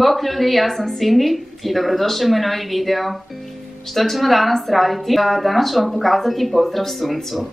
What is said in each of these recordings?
Bok ljudi, ja sam Cindy i dobrodošli u moj novi video. Što ćemo danas raditi? Danas ću vam pokazati pozdrav suncu.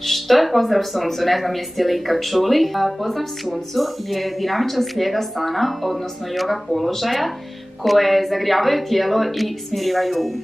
Što je pozdrav suncu? Ne znam jeste li ikad čuli. Pozdrav suncu je dinamičan slijeda sana, odnosno yoga položaja, koje zagrijavaju tijelo i smirivaju um.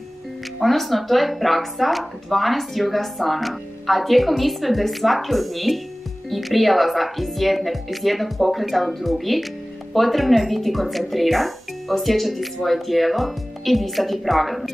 Odnosno, to je praksa 12 yoga sana. A tijekom izvedbe svake od njih i prijelaza iz jednog pokreta u drugi, potrebno je biti koncentriran, osjećati svoje tijelo i disati pravilno.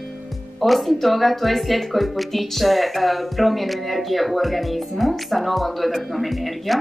Osim toga, to je slijed koji potiče e, promjenu energije u organizmu sa novom dodatnom energijom,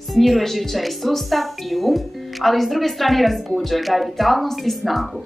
smiruje živčani sustav i um, ali s druge strane razbuđuje, daje vitalnost i snagu.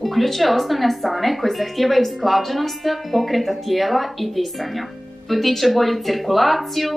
Uključuje osnovne asane koje zahtijevaju sklađenost pokreta tijela i disanja. Potiče bolju cirkulaciju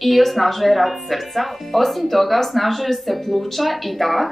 i osnažuje rad srca. Osim toga osnažuju se pluća i dah,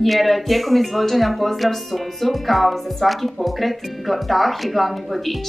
jer tijekom izvođenja pozdrav suncu, kao za svaki pokret, dah je glavni vodič.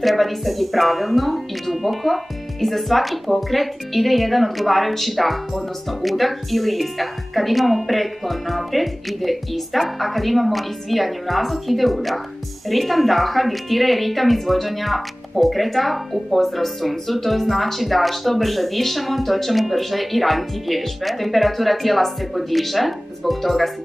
Treba disati pravilno i duboko i za svaki pokret ide jedan odgovarajući dah, odnosno udah ili izdah. Kad imamo predklon naprijed ide izdah, a kad imamo izvijanje nazad ide udah. Ritam daha diktira je ritam izvođenja pokreta u pozdrav suncu, to znači da što brže dišemo, to ćemo brže i raditi vježbe. Temperatura tijela se podiže, zbog toga se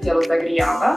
tijelo zagrijava.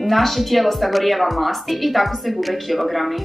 naše tijelo sagorijeva masti i tako se gube kilogrami.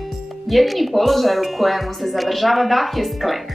Jedini položaj u kojemu se zadržava dah je sklek.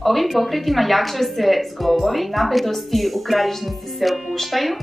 Ovim pokretima jačaju se zglobovi, napetosti u kralježnici se opuštaju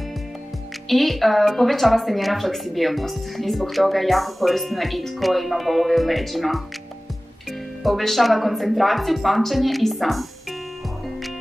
i e, povećava se njena fleksibilnost i zbog toga je jako korisno i tko ima bolove u leđima. Poboljšava koncentraciju, pamćenje i san.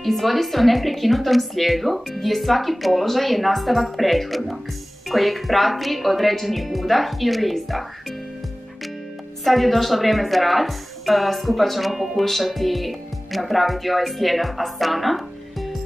Izvodi se u neprekinutom slijedu gdje svaki položaj je nastavak prethodnog, kojeg prati određeni udah ili izdah. Sad je došlo vrijeme za rad. E, skupa ćemo pokušati napraviti ovaj slijed asana.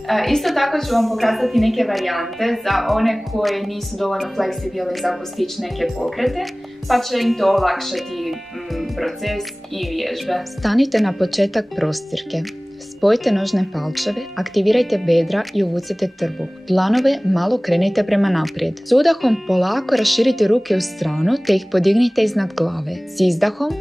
E, isto tako ću vam pokazati neke varijante za one koje nisu dovoljno fleksibilni za postići neke pokrete, pa će im to olakšati mm, proces i vježbe. Stanite na početak prostirke. Spojite nožne palčeve, aktivirajte bedra i uvucite trbuh. Dlanove malo krenite prema naprijed. S udahom polako raširite ruke u stranu te ih podignite iznad glave. S izdahom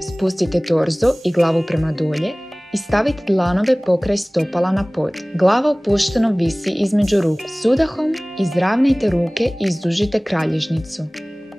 spustite torzo i glavu prema dolje i stavite dlanove pokraj stopala na pod. Glava opušteno visi između ruku. S udahom izravnajte ruke i izdužite kralježnicu.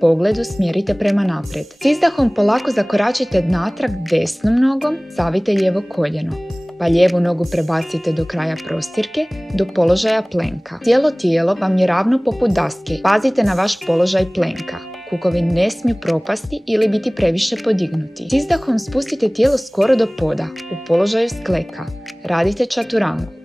Pogled usmjerite prema naprijed. S izdahom polako zakoračite natrag desnom nogom, savite lijevo koljeno pa lijevu nogu prebacite do kraja prostirke, do položaja plenka. Cijelo tijelo vam je ravno poput daske. Pazite na vaš položaj plenka. Kukovi ne smiju propasti ili biti previše podignuti. S izdahom spustite tijelo skoro do poda, u položaju skleka. Radite čaturangu.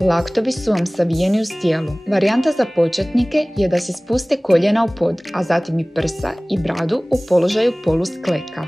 Laktovi su vam savijeni uz tijelu. Varijanta za početnike je da se spuste koljena u pod, a zatim i prsa i bradu u položaju poluskleka.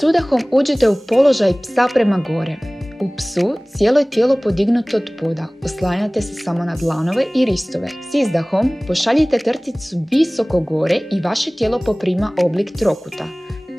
Sudahom uđite u položaj psa prema gore. U psu cijelo je tijelo podignuto od poda, oslanjate se samo na dlanove i ristove. S izdahom pošaljite trticu visoko gore i vaše tijelo poprima oblik trokuta.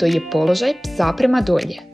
To je položaj psa prema dolje.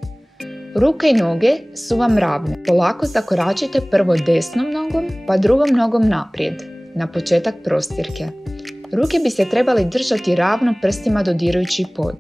Ruke i noge su vam ravne. Polako zakoračite prvo desnom nogom, pa drugom nogom naprijed, na početak prostirke. Ruke bi se trebali držati ravno prstima dodirujući pod.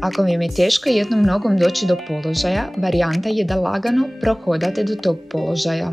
Ako vam je teško jednom nogom doći do položaja, varijanta je da lagano prohodate do tog položaja.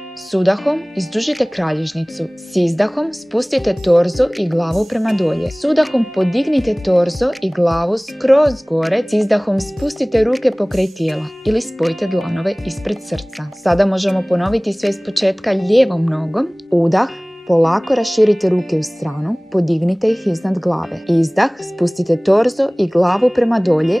S udahom izdužite kralježnicu, s izdahom spustite torzo i glavu prema dolje. S udahom podignite torzo i glavu skroz gore, s izdahom spustite ruke pokraj tijela ili spojite dlanove ispred srca. Sada možemo ponoviti sve iz početka lijevom nogom. Udah, Polako raširite ruke u stranu, podignite ih iznad glave. Izdah, spustite torzo i glavu prema dolje.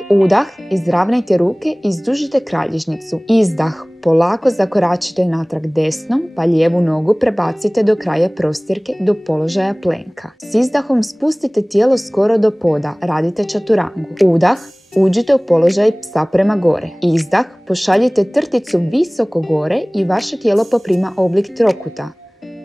Udah, izravnajte ruke i izdužite kralježnicu. Izdah, polako zakoračite natrag desnom, pa lijevu nogu prebacite do kraja prostirke do položaja plenka. S izdahom spustite tijelo skoro do poda, radite čaturangu. Udah, Uđite u položaj psa prema gore. Izdah, pošaljite trticu visoko gore i vaše tijelo poprima oblik trokuta.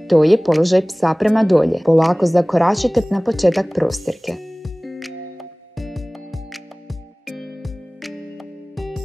To je položaj psa prema dolje. Polako zakoračite na početak prostirke.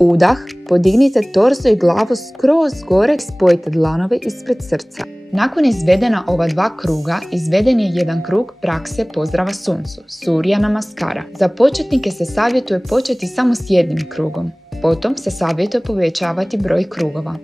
Udah podignite torso i glavu skroz gore spojite dlanove ispred srca. Nakon izvedena ova dva kruga, izveden je jedan krug prakse pozdrava suncu, Surya Namaskara. Za početnike se savjetuje početi samo s jednim krugom. Potom se savjetuje povećavati broj krugova.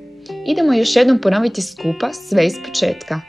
Idemo još jednom ponoviti skupa sve iz početka.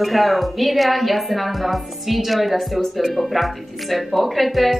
Do kraja ovog videa. Ja se nadam da vam se sviđao i da ste uspjeli popratiti sve pokrete.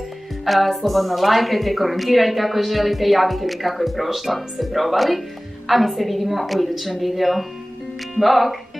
Slobodno lajkajte, komentirajte ako želite, javite mi kako je prošlo ako ste probali. A mi se vidimo u idućem videu. Bok!